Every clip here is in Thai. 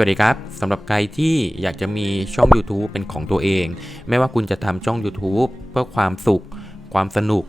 วัสดีครับสำหรับใครที่อยากจะมีช่อง YouTube เป็นของตัวเอง ไม่ว่าคุณจะทำช่อง YouTube เพื่อความสุข ความสนุก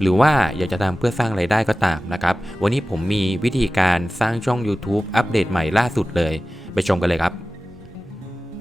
หรือว่าอยากจะทำเพื่อสร้างไรายได้ก็ตามนะครับ วันนี้ผมมีวิธีการสร้างช่อง YouTube อัปเดตใหม่ล่าสุดเลย ไปชมกันเลยครับ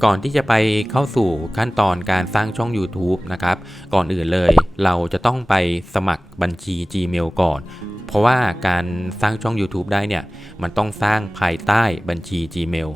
ก่อนที่จะไปเข้าสู่ขั้นตอนการสร้างช่อง YouTube นะครับ ก่อนอื่นเลย เราจะต้องไปสมัครบัญชี Gmail ก่อนเพราะว่าการสร้างช่อง YouTube ได้เนี่ย มันต้องสร้างภายใต้บัญชี Gmail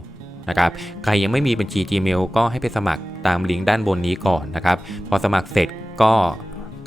นะครับ ใครยังไม่มีบัญชี Gmail ก็ให้ไปสมัครตามลิงก์ด้านบนนี้ก่อนนะครับ พอสมัครเสร็จก็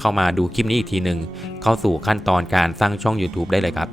เข้ามาดูคลิปนี้อีกทีหนึ่งเข้าสู่ขั้นตอนการสร้างช่อง YouTube ได้เลยครับ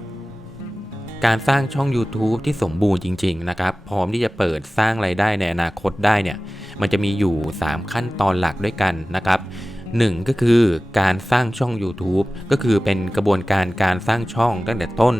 การสร้างช่อง YouTube ที่สมบูรณ์จริง ๆ นะครับ พร้อมที่จะเปิดสร้างไรายได้ในอนาคตได้เนี่ย มันจะมีอยู่ 3 ขั้นตอนหลักด้วยกันนะครับ1ก็คือการสร้างช่อง YouTube ก็คือเป็นกระบวนการการสร้างช่องตั้งแต่ต้น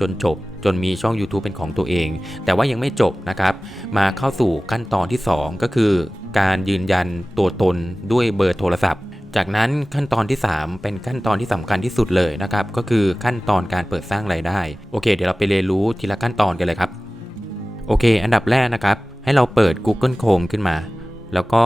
จนจบ จนมีช่อง YouTube เป็นของตัวเอง แต่ว่ายังไม่จบนะครับ มาเข้าสู่ขั้นตอนที่ 2 ก็คือ การยืนยันตัวตนด้วยเบอร์โทรศัพท์ จากนั้นขั้นตอนที่ 3 เป็นขั้นตอนที่สำคัญที่สุดเลยนะครับ ก็คือขั้นตอนการเปิดสร้างรายได้ โอเค เดี๋ยวเราไปเรียนรู้ทีละขั้นตอนกันเลยครับ โอเค อันดับแรกนะครับ ให้เราเปิด Google Chrome ขึ้นมา แล้วก็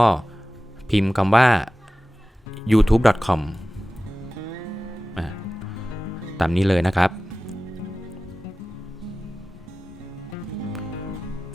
พิมพ์คำว่า youtube.com ตามนี้เลยนะครับ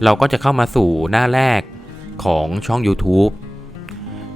เราก็จะเข้ามาสู่หน้าแรกของช่อง YouTube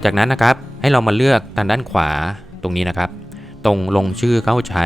จากนั้นนะครับให้เรามาเลือกทางด้านขวาตรงนี้นะครับ ตรงลงชื่อเข้าใช้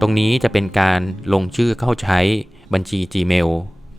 ตรงนี้จะเป็นการลงชื่อเข้าใช้บัญชี Gmail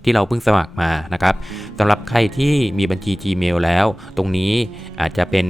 ที่เราเพิ่งสมัครมานะครับสำหรับใครที่มีบัญชี Gmail แล้ว ตรงนี้อาจจะเป็น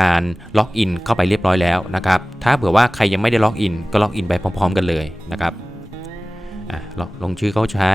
การล็อกอินเข้าไปเรียบร้อยแล้วนะครับ ถ้าเผื่อว่าใครยังไม่ได้ล็อกอินก็ล็อกอินไปพร้อม ๆ กันเลยนะครับอะลงชื่อเข้าใช้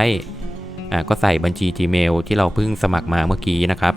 ก็ใส่บัญชี Gmail ที่เราเพิ่งสมัครมาเมื่อกี้นะครับ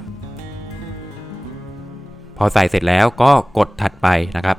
พอใส่เสร็จแล้วก็กดถัดไปนะครับ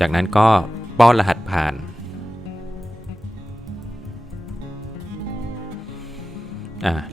จากนั้นก็ป้อนรหัสผ่าน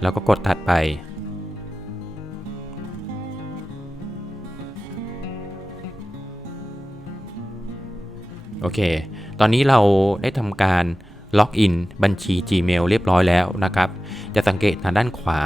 แล้วก็กดถัดไปโอเค ตอนนี้เราได้ทำการ ล็อกอินบัญชี Gmail เรียบร้อยแล้วนะครับ จะสังเกตทางด้านขวา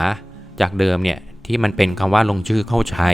จากเดิมเนี่ยที่มันเป็นคำว่าลงชื่อเข้าใช้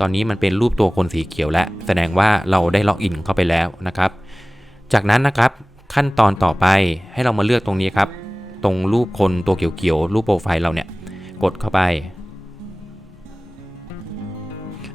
ตอนนี้มันเป็นรูปตัวคนสีเขียวแล้วแสดงว่าเราได้ล็อกอินเข้าไปแล้วนะครับ จากนั้นนะครับขั้นตอนต่อไปให้เรามาเลือกตรงนี้ครับ ตรงรูปคนตัวเขียวๆรูปโปรไฟล์เราเนี่ยกดเข้าไป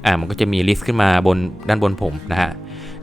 อ่ามันก็จะมีลิสต์ขึ้นมาบนด้านบนผมนะฮะ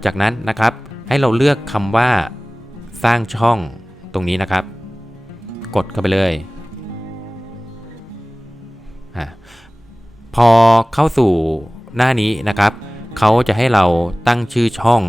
จากนั้นนะครับให้เราเลือกคำว่าสร้างช่อง ตรงนี้นะครับ กดเข้าไปเลยอพอเข้าสู่หน้านี้นะครับเขาจะให้เราตั้งชื่อช่อง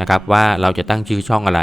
นะครับ ว่าเราจะตั้งชื่อช่องอะไร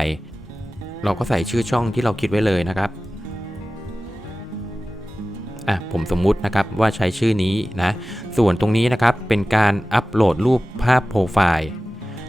เราก็ใส่ชื่อช่องที่เราคิดไว้เลยนะครับ่ะผมสมมุตินะครับว่าใช้ชื่อนี้นะ ส่วนตรงนี้นะครับเป็นการอัปโหลดรูปภาพโปรไฟล์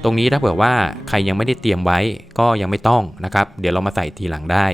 ตรงนี้ถ้าเผื่อว่าใครยังไม่ได้เตรียมไว้ก็ยังไม่ต้องนะครับ เดี๋ยวเรามาใส่ทีหลังได้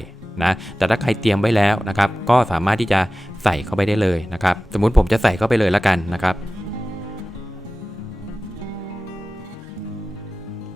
นะแต่ถ้าใครเตรียมไว้แล้วนะครับ ก็สามารถที่จะใส่เข้าไปได้เลยนะครับ สมมุติผมจะใส่เข้าไปเลยละกันนะครับ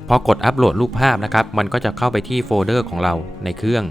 พอกดอัปโหลดรูปภาพนะครับ มันก็จะเข้าไปที่โฟลเดอร์ของเราในเครื่อง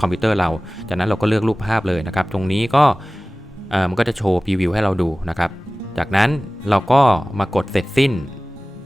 คอมพิวเตอร์เรา จากนั้นเราก็เลือกรูปภาพเลยนะครับ ตรงนี้ก็มันก็จะโชว์พรีวิวให้เราดูนะครับ จากนั้นเราก็มากดเสร็จสิ้น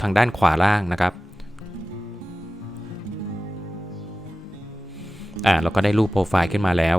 ทางด้านขวาล่างนะครับอ่าเราก็ได้รูปโปรไฟล์ขึ้นมาแล้ว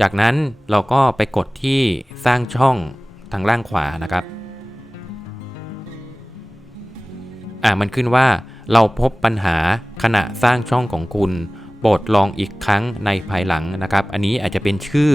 จากนั้นเราก็ไปกดที่สร้างช่องทางล่างขวานะครับอ่ามันขึ้นว่าเราพบปัญหาขณะสร้างช่องของคุณ โปรดลองอีกครั้งในภายหลังนะครับ อันนี้อาจจะเป็นชื่อ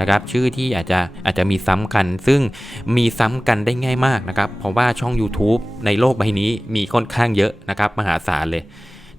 นะครับชื่อที่อาจจะอาจจะมีซ้ำกัน ซึ่งมีซ้ำกันได้ง่ายมากนะครับ เพราะว่าช่อง YouTube ในโลกใบนี้มีค่อนข้างเยอะนะครับมหาศาลเลย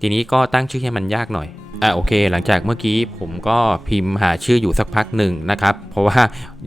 ทีนี้ก็ตั้งชื่อให้มันยากหน่อยอะโอเค หลังจากเมื่อกี้ผมก็พิมพ์หาชื่ออยู่สักพักหนึ่งนะครับ เพราะว่า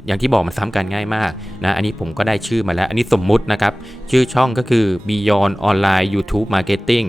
อย่างที่บอกมันซ้ำกันง่ายมากนะ อันนี้ผมก็ได้ชื่อมาแล้ว อันนี้สมมุตินะครับ ชื่อช่องก็คือ Beyond Online YouTube Marketing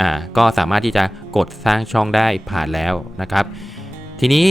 อ่าก็สามารถที่จะกดสร้างช่องได้ผ่านแล้วนะครับ ทีนี้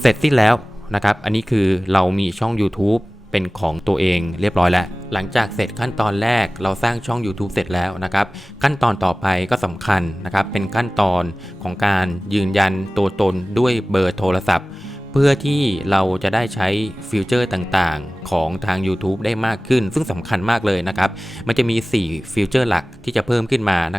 เสร็จสิ้นแล้วนะครับ อันนี้คือเรามีช่อง YouTube เป็นของตัวเองเรียบร้อยแล้ว หลังจากเสร็จขั้นตอนแรกเราสร้างช่อง YouTube เสร็จแล้วนะครับ ขั้นตอนต่อไปก็สำคัญนะครับ เป็นขั้นตอนของการยืนยันตัวตนด้วยเบอร์โทรศัพท์ เพื่อที่เราจะได้ใช้ฟิวเจอร์ต่างๆ ของทาง YouTube ได้มากขึ้น ซึ่งสำคัญมากเลยนะครับ มันจะมี 4ฟิวเจอร์หลักที่จะเพิ่มขึ้นมาน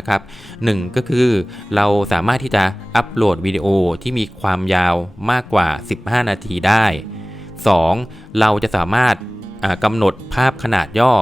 ะครับ1ก็คือเราสามารถที่จะอัปโหลดวิดีโอที่มีความยาวมากกว่า 15 นาทีได้ 2. เราจะสามารถกำหนดภาพขนาดย่อ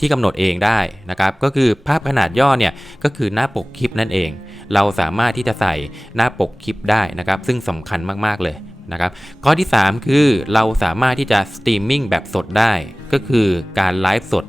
ที่กำหนดเองได้นะครับ ก็คือภาพขนาดย่อเนี่ยก็คือหน้าปกคลิปนั่นเอง เราสามารถที่จะใส่หน้าปกคลิปได้นะครับ ซึ่งสำคัญมากๆเลย นะครับข้อที่ 3 คือเราสามารถที่จะสตรีมมิ่งแบบสดได้ ก็คือการไลฟ์สด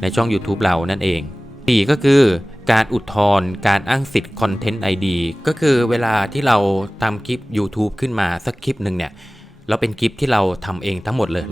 ในช่อง YouTube เรานั่นเอง 4 ก็คือการอุทธรณ์การอ้างสิทธิ์คอนเทนต์ ID ก็คือเวลาที่เราทำคลิป YouTube ขึ้นมาสักคลิปหนึ่งเนี่ย เราเป็นคลิปที่เราทำเองทั้งหมดเลย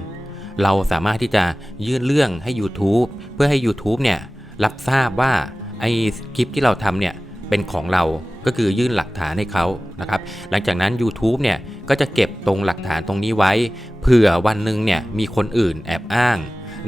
100%เราสามารถที่จะยื่นเรื่องให้ YouTube เพื่อให้ YouTube เนี่ยรับทราบว่าไอ้คลิปที่เราทำเนี่ยเป็นของเรา ก็คือยื่นหลักฐานให้เขานะครับ หลังจากนั้น YouTube เนี่ยก็จะเก็บตรงหลักฐานตรงนี้ไว้ เผื่อวันหนึ่งเนี่ยมีคนอื่นแอบอ้าง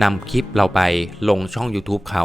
นำคลิปเราไปลงช่อง YouTube เขา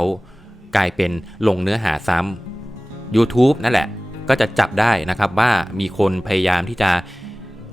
กลายเป็นลงเนื้อหาซ้ำ YouTube นั่นแหละ ก็จะจับได้นะครับว่ามีคนพยายามที่จะ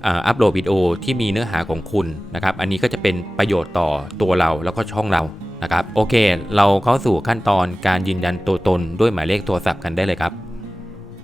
อัปโหลดวิดีโอที่มีเนื้อหาของคุณนะครับ อันนี้ก็จะเป็นประโยชน์ต่อตัวเราแล้วก็ช่องเรานะครับ โอเค เราเข้าสู่ขั้นตอนการยืนยันตัวตนด้วยหมายเลขโทรศัพท์กันได้เลยครับ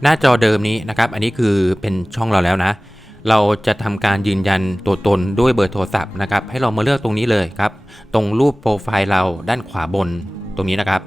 หน้าจอเดิมนี้นะครับ อันนี้คือเป็นช่องเราแล้วนะ เราจะทำการยืนยันตัวตนด้วยเบอร์โทรศัพท์นะครับ ให้เรามาเลือกตรงนี้เลยครับ ตรงรูปโปรไฟล์เราด้านขวาบนตรงนี้นะครับ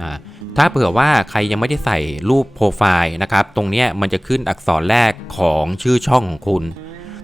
อ่าถ้าเผื่อว่าใครยังไม่ได้ใส่รูปโปรไฟล์นะครับ ตรงนี้มันจะขึ้นอักษรแรกของชื่อช่องของคุณ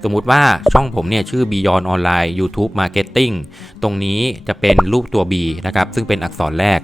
สมมุติว่าช่องผมเนี่ยชื่อ Beyond Online YouTube Marketing ตรงนี้จะเป็นรูปตัว B นะครับ ซึ่งเป็นอักษรแรก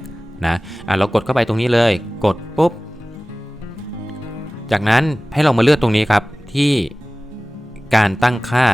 นะอะเรากดเข้าไปตรงนี้เลย กดปุ๊บ จากนั้นให้เรามาเลือกตรงนี้ครับที่การตั้งค่า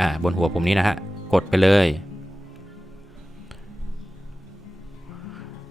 อ่าบนหัวผมนี้นะฮะกดไปเลย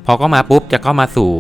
พอเข้ามาปุ๊บจะเข้ามาสู่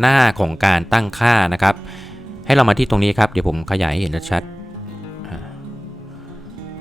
หน้าของการตั้งค่านะครับ ให้เรามาที่ตรงนี้ครับเดี๋ยวผมขยายให้เห็นชัด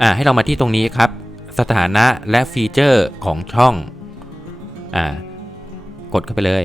อ่าให้เรามาที่ตรงนี้ครับ สถานะและฟีเจอร์ของช่องอ่ากดเข้าไปเลย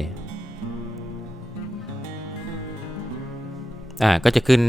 อ่าก็จะขึ้น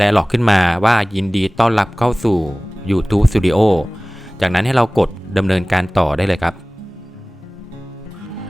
d ด a l ล็อกขึ้นมาว่ายินดีต้อนรับเข้าสู่ YouTube Studio จากนั้นให้เรากดดำเนินการต่อได้เลยครับ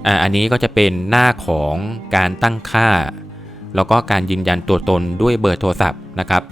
อ่าอันนี้ก็จะเป็นหน้าของการตั้งค่า แล้วก็การยืนยันตัวตนด้วยเบอร์โทรศัพท์นะครับ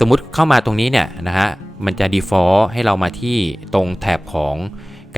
สมมุติเข้ามาตรงนี้เนี่ยนะฮะมันจะ default ให้เรามาที่ตรงแถบของ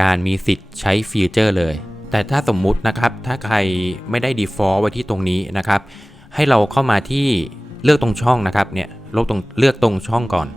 การมีสิทธิ์ใช้ฟีเจอร์เลย แต่ถ้าสมมุตินะครับ ถ้าใครไม่ได้ default ไว้ที่ตรงนี้นะครับ ให้เราเข้ามาที่ เลือกตรงช่องนะครับเนี่ยเลือกตรงเลือกตรงช่องก่อน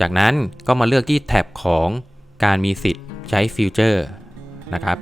จากนั้นก็มาเลือกที่แท็บของการมีสิทธิ์ใช้ฟิวเจอร์นะครับ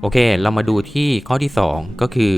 โอเค เรามาดูที่ข้อที่ 2 ก็คือ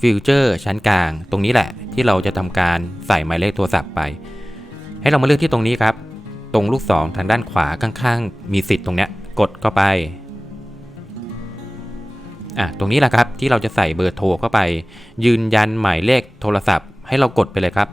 ฟิวเจอร์ชั้นกลาง ตรงนี้แหละ ที่เราจะทำการใส่หมายเลขโทรศัพท์ไป ให้เรามาเลือกที่ตรงนี้ครับ ตรงลูกศรทางด้านขวาข้างๆ มีสิทธิ์ตรงเนี้ยกดเข้าไป อะตรงนี้แหละครับที่เราจะใส่เบอร์โทรเข้าไป ยืนยันหมายเลขโทรศัพท์ ให้เรากดไปเลยครับ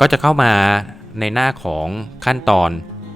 ก็จะเข้ามาในหน้าของขั้นตอน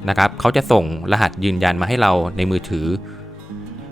นะครับเขาจะส่งรหัสยืนยันมาให้เราในมือถือ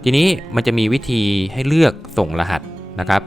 ทีนี้มันจะมีวิธีให้เลือกส่งรหัสนะครับ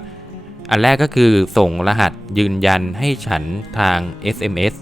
อันแรกก็คือส่งรหัสยืนยันให้ฉันทาง SMS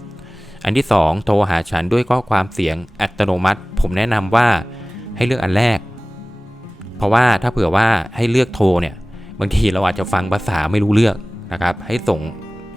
อันที่ 2 โทรหาฉันด้วยข้อความเสียงอัตโนมัติ ผมแนะนำว่า ให้เลือกอันแรก เพราะว่าถ้าเผื่อว่าให้เลือกโทรเนี่ยบางทีเราอาจจะฟังภาษาไม่รู้เรื่องนะครับ ให้ส่ง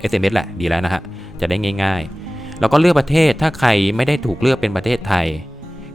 SMS แหละดีแล้วนะฮะจะได้ง่าย ๆ แล้วก็เลือกประเทศถ้าใครไม่ได้ถูกเลือกเป็นประเทศไทย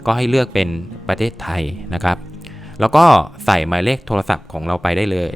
ก็ให้เลือกเป็นประเทศไทยนะครับ แล้วก็ใส่หมายเลขโทรศัพท์ของเราไปได้เลย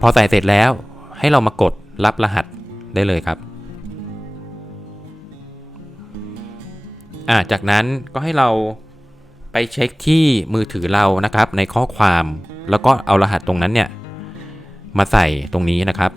พอใส่เสร็จแล้วให้เรามากดรับรหัสได้เลยครับ อ่าจากนั้นก็ให้เราไปเช็คที่มือถือเรานะครับ ในข้อความแล้วก็เอารหัสตรงนั้นเนี่ย มาใส่ตรงนี้นะครับ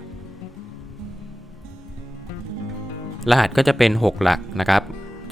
รหัสก็จะเป็น 6 หลักนะครับ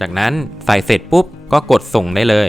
จากนั้นใส่เสร็จปุ๊บก็กดส่งได้เลย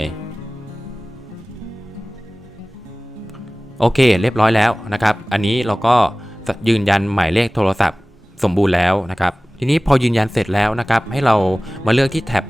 โอเค เรียบร้อยแล้วนะครับ อันนี้เราก็ยืนยันหมายเลขโทรศัพท์สมบูรณ์แล้วนะครับ ทีนี้พอยืนยันเสร็จแล้วนะครับ ให้เรามาเลือกที่แท็บ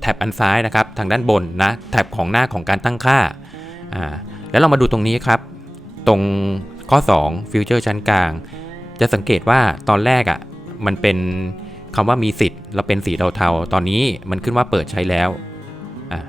แท็บอันซ้ายนะครับทางด้านบนนะแท็บของหน้าของการตั้งค่าอ่าแล้วเรามาดูตรงนี้ครับ ตรงข้อ2ฟิวเจอร์ชั้นกลาง จะสังเกตว่าตอนแรกอะ่ะมันเป็นคำว่ามีสิทธิ์เราเป็นสีเทาๆตอนนี้มันขึ้นว่าเปิดใช้แล้วอะ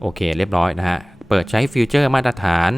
โอเคเรียบร้อยนะฮะเปิดใช้ฟิวเจอร์มาตรฐาน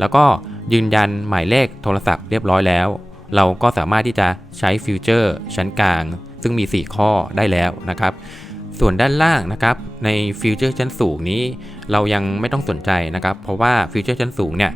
แล้วก็ยืนยันหมายเลขโทรศัพท์เรียบร้อยแล้ว เราก็สามารถที่จะใช้ฟิวเจอร์ชั้นกลาง ซึ่งมี 4 ข้อได้แล้วนะครับ ส่วนด้านล่างนะครับในฟิวเจอร์ชั้นสูงนี้ เรายังไม่ต้องสนใจนะครับ เพราะว่าฟิวเจอร์ชั้นสูงเนี่ย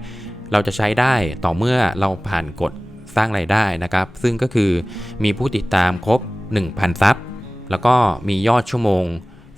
เราจะใช้ได้ต่อเมื่อเราผ่านกฎสร้างไรายได้นะครับ ซึ่งก็คือมีผู้ติดตามครบ 1,000 ซับแล้วก็มียอดชั่วโมง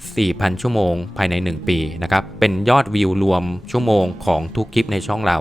4,000 ชั่วโมงภายใน 1 ปีนะครับ เป็นยอดวิวรวมชั่วโมงของทุกคลิปในช่องเรา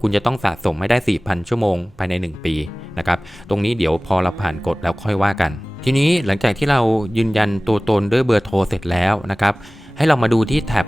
คุณจะต้องสะสมให้ได้ 4,000 ชั่วโมงภายใน 1 ปีนะครับ ตรงนี้เดี๋ยวพอเราผ่านกฎแล้วค่อยว่ากัน ทีนี้หลังจากที่เรายืนยันตัวตนด้วยเบอร์โทรเสร็จแล้วนะครับ ให้เรามาดูที่แท็บ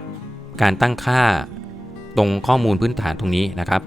การตั้งค่าตรงข้อมูลพื้นฐานตรงนี้นะครับ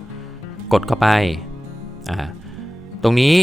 กดเข้าไปาตรงนี้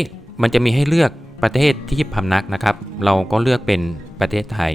มันจะมีให้เลือกประเทศที่พำนักนะครับ เราก็เลือกเป็นประเทศไทย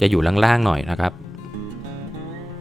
จะอยู่ล่างๆหน่อยนะครับ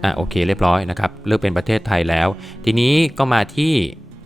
อ่าโอเคเรียบร้อยนะครับ เลือกเป็นประเทศไทยแล้ว ทีนี้ก็มาที่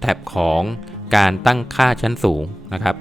แท็บของการตั้งค่าชั้นสูงนะครับ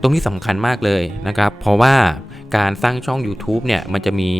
ตรงนี้สำคัญมากเลยนะครับ เพราะว่าการสร้างช่อง YouTube เนี่ยมันจะมี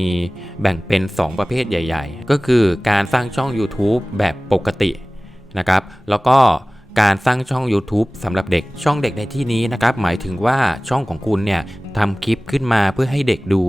แบ่งเป็น 2 ประเภทใหญ่ ๆ ก็คือการสร้างช่อง YouTube แบบปกตินะครับ แล้วก็การสร้างช่อง YouTube สำหรับเด็กช่องเด็กในที่นี้นะครับ หมายถึงว่าช่องของคุณเนี่ยทำคลิปขึ้นมาเพื่อให้เด็กดู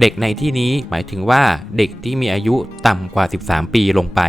เด็กในที่นี้หมายถึงว่าเด็กที่มีอายุต่ำกว่า 13 ปีลงไป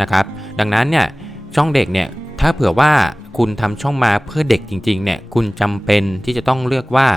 นะครับ ดังนั้นเนี่ยช่องเด็กเนี่ย ถ้าเผื่อว่าคุณทำช่องมาเพื่อเด็กจริงๆเนี่ยคุณจำเป็นที่จะต้องเลือกว่า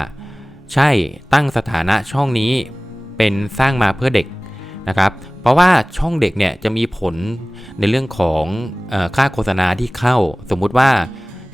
ใช่ตั้งสถานะช่องนี้เป็นสร้างมาเพื่อเด็กนะครับ เพราะว่าช่องเด็กเนี่ยจะมีผลในเรื่องของอค่าโฆษณาที่เข้า สมมุติว่า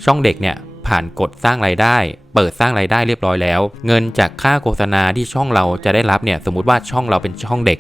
ช่องเด็กเนี่ยผ่านกฎสร้างรายได้ เปิดสร้างรายได้เรียบร้อยแล้ว เงินจากค่าโฆษณาที่ช่องเราจะได้รับเนี่ยสมมุติว่าช่องเราเป็นช่องเด็ก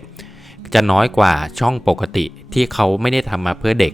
จะน้อยกว่าช่องปกติที่เขาไม่ได้ทำมาเพื่อเด็ก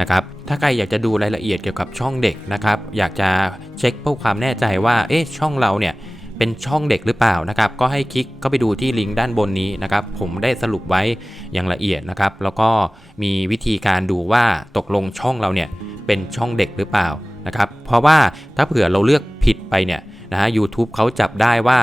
นะครับ ถ้าใครอยากจะดูรายละเอียดเกี่ยวกับช่องเด็กนะครับ อยากจะเช็คเพื่อความแน่ใจว่า เอ๊ะ ช่องเราเนี่ยเป็นช่องเด็กหรือเปล่านะครับ ก็ให้คลิกเข้าไปดูที่ลิงก์ด้านบนนี้นะครับ ผมได้สรุปไว้อย่างละเอียดนะครับ แล้วก็มีวิธีการดูว่าตกลงช่องเราเนี่ยเป็นช่องเด็กหรือเปล่านะครับ เพราะว่าถ้าเผื่อเราเลือกผิดไปเนี่ยนะฮะยูทูบเขาจับได้ว่า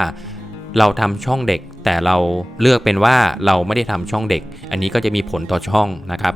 เราทำช่องเด็ก แต่เราเลือกเป็นว่าเราไม่ได้ทำช่องเด็ก อันนี้ก็จะมีผลต่อช่องนะครับ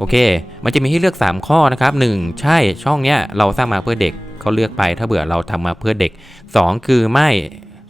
โอเค มันจะมีให้เลือก 3 ข้อนะครับ 1 ใช่ช่องเนี้ยเราสร้างมาเพื่อเด็กเขาเลือกไปถ้าเบื่อเราทำมาเพื่อเด็ก 2 คือไม่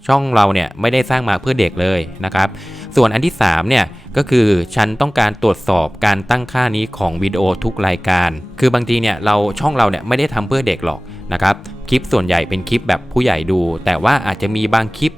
ช่องเราเนี่ยไม่ได้สร้างมาเพื่อเด็กเลยนะครับ ส่วนอันที่3เนี่ยก็คือฉันต้องการตรวจสอบการตั้งค่านี้ของวิดีโอทุกรายการ คือบางทีเนี่ยเราช่องเราเนี่ยไม่ได้ทำเพื่อเด็กหรอกนะครับคลิปส่วนใหญ่เป็นคลิปแบบผู้ใหญ่ดู แต่ว่าอาจจะมีบางคลิป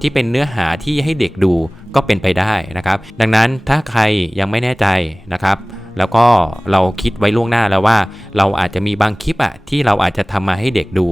ที่เป็นเนื้อหาที่ให้เด็กดูก็เป็นไปได้นะครับ ดังนั้นถ้าใครยังไม่แน่ใจนะครับ แล้วก็เราคิดไว้ล่วงหน้าแล้วว่า เราอาจจะมีบางคลิปอะที่เราอาจจะทำมาให้เด็กดู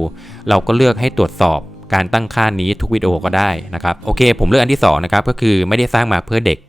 เราก็เลือกให้ตรวจสอบการตั้งค่านี้ทุกวิดีโอก็ได้นะครับโอเค ผมเลือกอันที่2นะครับก็คือไม่ได้สร้างมาเพื่อเด็ก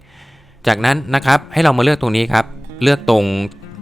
จากนั้นนะครับให้เรามาเลือกตรงนี้ครับเลือกตรง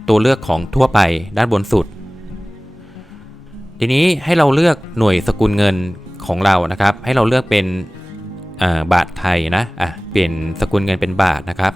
ตัวเลือกของทั่วไปด้านบนสุด ทีนี้ให้เราเลือกหน่วยสกุลเงินของเรานะครับ ให้เราเลือกเป็นบาทไทยนะอะเปลี่ยนสกุลเงินเป็นบาทนะครับ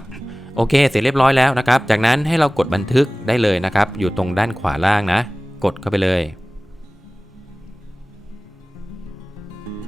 โอเค เสร็จเรียบร้อยแล้วนะครับ จากนั้นให้เรากดบันทึกได้เลยนะครับ อยู่ตรงด้านขวาล่างนะ กดเข้าไปเลย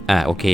อ่าโอเค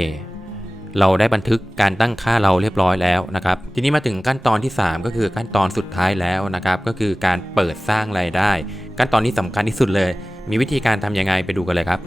เราได้บันทึกการตั้งค่าเราเรียบร้อยแล้วนะครับ ทีนี้มาถึงขั้นตอนที่ 3 ก็คือขั้นตอนสุดท้ายแล้วนะครับ ก็คือการเปิดสร้างรายได้ ขั้นตอนนี้สำคัญที่สุดเลย มีวิธีการทำยังไงไปดูกันเลยครับ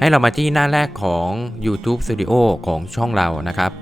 ให้เรามาที่หน้าแรกของ YouTube Studio ของช่องเรานะครับ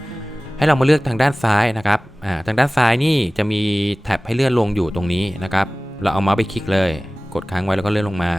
ให้เรามาเลือกทางด้านซ้ายนะครับ อ่าทางด้านซ้ายนี่จะมีแท็บให้เลื่อนลงอยู่ตรงนี้นะครับ เราเอาเมาส์ไปคลิกเลย กดค้างไว้แล้วก็เลื่อนลงมา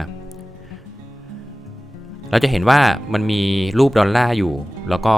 เราจะเห็นว่ามันมีรูปดอลลาร์อยู่ แล้วก็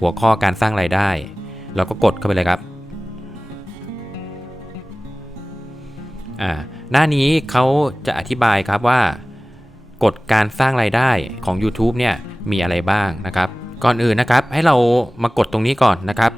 หัวข้อการสร้างรายได้ เราก็กดเข้าไปเลยครับอ่าหน้านี้เขาจะอธิบายครับว่ากฎการสร้างรายได้ของ YouTube เนี่ยมีอะไรบ้างนะครับ ก่อนอื่นนะครับให้เรามากดตรงนี้ก่อนนะครับ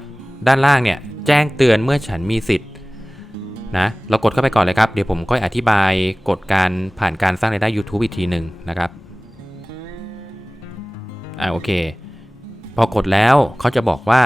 ด้านล่างเนี่ย แจ้งเตือนเมื่อฉันมีสิทธิ์นะเรากดเข้าไปก่อนเลยครับ เดี๋ยวผมก็อธิบายกฎการผ่านการสร้างรายได้ YouTube อีกทีหนึ่งนะครับอ่าโอเค พอกดแล้วเขาจะบอกว่า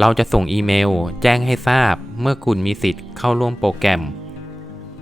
เราจะส่งอีเมล แจ้งให้ทราบเมื่อคุณมีสิทธิ์เข้าร่วมโปรแกรม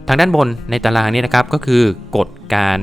ทางด้านบนในตารางนี้นะครับก็คือกฎการ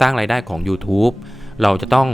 สร้างรายได้ของ YouTube เราจะต้อง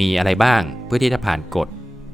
มีอะไรบ้างเพื่อที่จะผ่านกฎ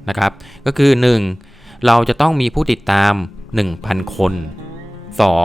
นะครับ ก็คือ 1. เราจะต้องมีผู้ติดตาม 1,000 คน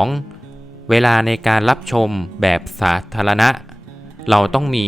2. เวลาในการรับชมแบบสาธารณะ เราต้องมี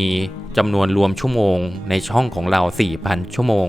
จำนวนรวมชั่วโมงในช่องของเรา 4,000 ชั่วโมง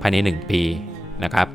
ภายใน 1 ปีนะครับ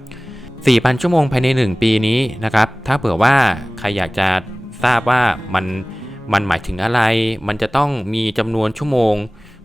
4,000 ชั่วโมงภายใน 1 ปีนี้นะครับ ถ้าเผื่อว่าใครอยากจะทราบว่ามันมันหมายถึงอะไร มันจะต้องมีจำนวนชั่วโมง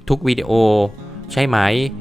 ทุกวิดีโอ ใช่ไหม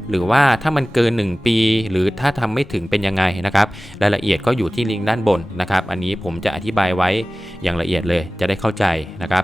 หรือว่าถ้ามันเกิน 1 ปี หรือถ้าทำไม่ถึงเป็นยังไงนะครับ รายละเอียดก็อยู่ที่ลิงก์ด้านบนนะครับ อันนี้ผมจะอธิบายไว้อย่างละเอียดเลยจะได้เข้าใจนะครับ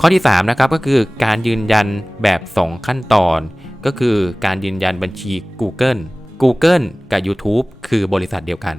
ข้อที่3นะครับก็คือการยืนยันแบบ 2 ขั้นตอน ก็คือการยืนยันบัญชี Google Google กับ YouTube คือบริษัทเดียวกัน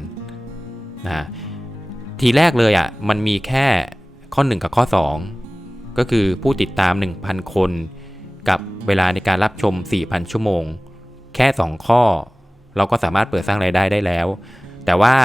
นะทีแรกเลยอะ่ะมันมีแค่ข้อ 1 กับข้อ 2 ก็คือผู้ติดตาม 1,000 คน กับเวลาในการรับชม 4,000 ชั่วโมง แค่ 2 ข้อ เราก็สามารถเปิดสร้างรายได้ได้แล้ว แต่ว่า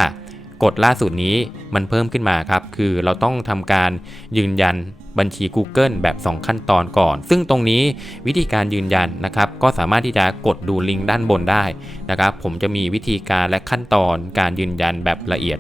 กฎล่าสุดนี้มันเพิ่มขึ้นมาครับ คือเราต้องทำการยืนยันบัญชี Google แบบ 2 ขั้นตอนก่อน ซึ่งตรงนี้วิธีการยืนยันนะครับ ก็สามารถที่จะกดดูลิงก์ด้านบนได้นะครับ ผมจะมีวิธีการและขั้นตอนการยืนยันแบบละเอียด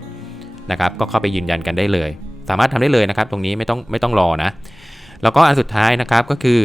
นะครับ ก็เข้าไปยืนยันกันได้เลย สามารถทำได้เลยนะครับ ตรงนี้ไม่ต้องไม่ต้องรอนะ แล้วก็อันสุดท้ายนะครับก็คือ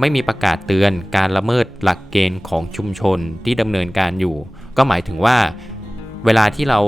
ไม่มีประกาศเตือนการละเมิดหลักเกณฑ์ของชุมชนที่ดำเนินการอยู่ ก็หมายถึงว่า เวลาที่เรา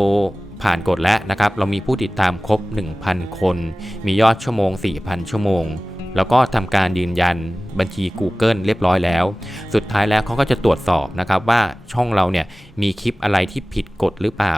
ผ่านกฎแล้วนะครับ เรามีผู้ติดตามครบ 1,000 คน มียอดชั่วโมง 4,000 ชั่วโมง แล้วก็ทำการยืนยันบัญชี Google เรียบร้อยแล้ว สุดท้ายแล้วเขาก็จะตรวจสอบนะครับว่าช่องเราเนี่ยมีคลิปอะไรที่ผิดกฎหรือเปล่า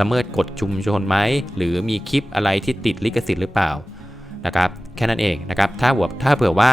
ละเมิดกฎชุมชนไหมหรือมีคลิปอะไรที่ติดลิขสิทธิ์หรือเปล่า นะครับแค่นั้นเองนะครับถ้าบวถ้าเผื่อว่า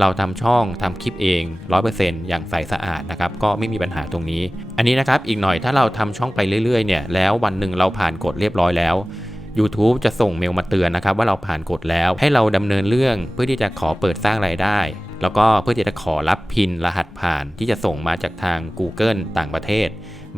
เราทำช่องทำคลิปเอง 100%อย่างใสสะอาดนะครับก็ไม่มีปัญหาตรงนี้ อันนี้นะครับอีกหน่อยถ้าเราทำช่องไปเรื่อยๆเนี่ยแล้ววันหนึ่งเราผ่านกฎเรียบร้อยแล้ว YouTube จะส่งเมลมาเตือนนะครับว่าเราผ่านกฎแล้วให้เราดำเนินเรื่องเพื่อที่จะขอเปิดสร้างรายได้ แล้วก็เพื่อที่จะขอรับพินรหัสผ่านที่จะส่งมาจากทาง Google ต่างประเทศ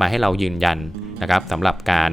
มาให้เรายืนยันนะครับสำหรับการ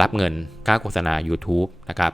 รับเงินค่าโฆษณา YouTube นะครับ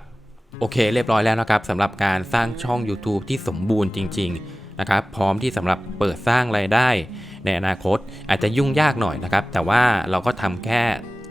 โอเคเรียบร้อยแล้วนะครับสำหรับการสร้างช่อง YouTube ที่สมบูรณ์จริง ๆ นะครับ พร้อมที่สำหรับเปิดสร้างรายได้ ในอนาคตอาจจะยุ่งยากหน่อยนะครับ แต่ว่าเราก็ทำแค่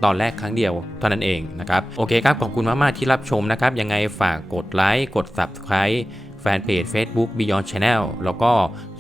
ตอนแรกครั้งเดียวเท่านั้นเองนะครับ โอเคครับ ขอบคุณมากๆที่รับชมนะครับ ยังไงฝากกดไลค์กด Subscribe แฟนเพจ Facebook Beyond Channel แล้วก็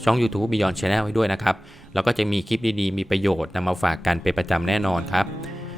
ช่อง YouTube Beyond Channel ให้ด้วยนะครับ แล้วก็จะมีคลิปดีๆ มีประโยชน์นำมาฝากกันเป็นประจำแน่นอนครับ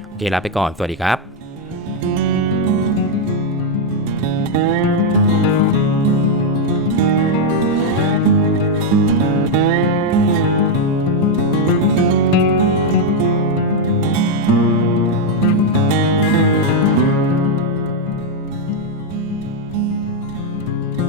โอเคลาไปก่อน สวัสดีครับ thank you.